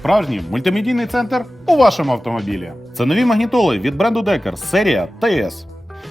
Справжній мультимедійний центр у вашому автомобілі. Це нові магнітоли від бренду Decker серія TS.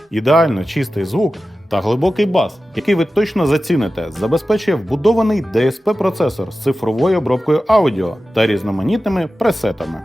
Ідеально чистий звук та глибокий бас, який ви точно заціните, забезпечує вбудований DSP-процесор з цифровою обробкою аудіо та різноманітними пресетами.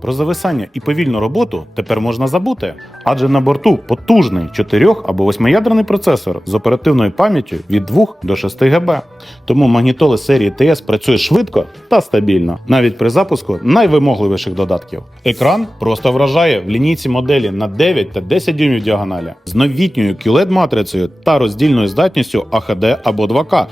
Про зависання і повільну роботу тепер можна забути, адже на борту потужний 4 або 8-ядерний процесор з оперативною пам'яттю від 2 до 6 ГБ. Тому магнітоли серії TS працюють швидко та стабільно, навіть при запуску найвимогливіших додатків. Екран просто вражає в лінійці моделі на 9 та 10 дюймів діагоналі з новітньою qled матрицею та роздільною здатністю AHD або 2К,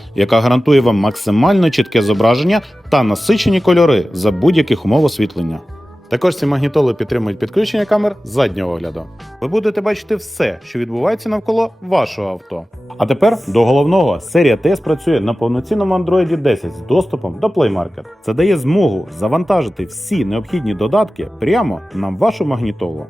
яка гарантує вам максимально чітке зображення та насичені кольори за будь-яких умов освітлення. Також ці магнітоли підтримують підключення камер заднього огляду. Ви будете бачити все, що відбувається навколо вашого авто. А тепер до головного серія TS працює на повноцінному Android 10 з доступом до Play Market. Це дає змогу завантажити всі необхідні додатки прямо на вашу магнітолу.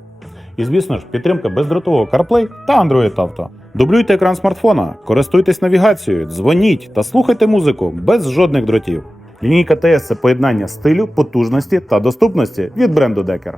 І звісно ж, підтримка бездротового CarPlay та Android Auto. Дублюйте екран смартфона, користуйтесь навігацією, дзвоніть та слухайте музику без жодних дротів. Лінійка TS – це поєднання стилю, потужності та доступності від бренду Decker.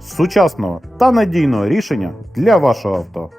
Сучасного та надійного рішення для вашого авто.